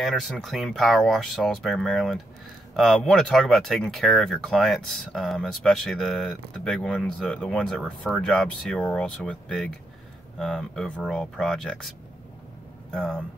Anderson Clean Power Wash, Salisbury, Maryland. Uh, want to talk about taking care of your clients, um, especially the, the big ones, the, the ones that refer jobs to you or also with big um, overall projects. Um,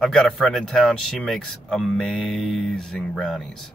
I've got a friend in town, she makes amazing brownies.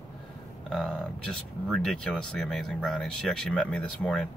Uh, just ridiculously amazing brownies. She actually met me this morning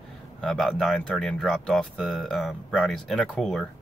uh, about 9.30 and dropped off the um, brownies in a cooler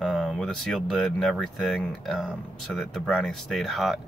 um, with a sealed lid and everything um, so that the brownies stayed hot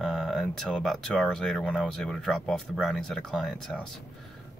uh, until about two hours later when I was able to drop off the brownies at a client's house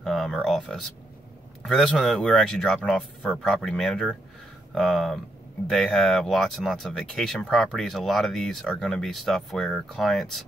um, or office. For this one, we were actually dropping off for a property manager. Um, they have lots and lots of vacation properties. A lot of these are going to be stuff where clients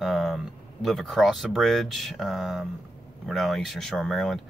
um, live across the bridge. Um, we're down on Eastern Shore, Maryland.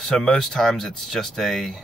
So most times it's just a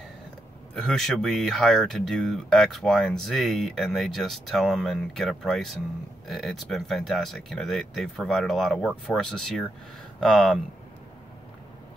who should we hire to do X, Y, and Z, and they just tell them and get a price, and it's been fantastic. You know, they they've provided a lot of work for us this year, um,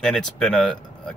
and it's been a, a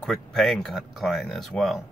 quick paying client as well.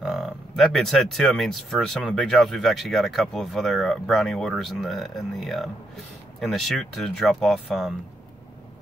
Um, that being said, too, I mean, for some of the big jobs, we've actually got a couple of other uh, brownie orders in the in the um, in the chute to drop off. Um,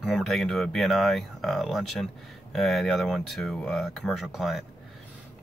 one we're taking to a BNI uh, luncheon, and the other one to a commercial client.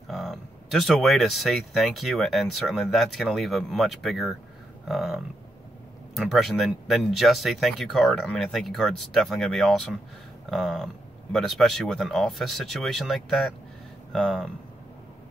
Um, just a way to say thank you, and certainly that's going to leave a much bigger um, impression than than just a thank you card. I mean, a thank you card is definitely going to be awesome, um, but especially with an office situation like that, um,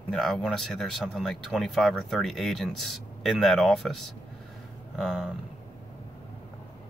you know, I want to say there's something like 25 or 30 agents in that office. Um,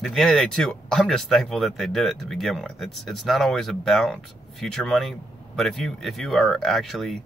at the end of the day, too, I'm just thankful that they did it to begin with. It's it's not always about future money, but if you if you are actually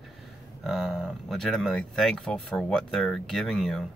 um, legitimately thankful for what they're giving you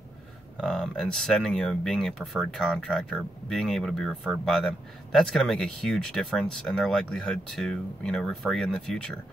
um, and sending you and being a preferred contractor, being able to be referred by them, that's going to make a huge difference in their likelihood to you know refer you in the future.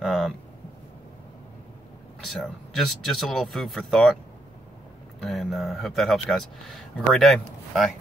Um, so just just a little food for thought, and uh, hope that helps, guys. Have a great day. Bye.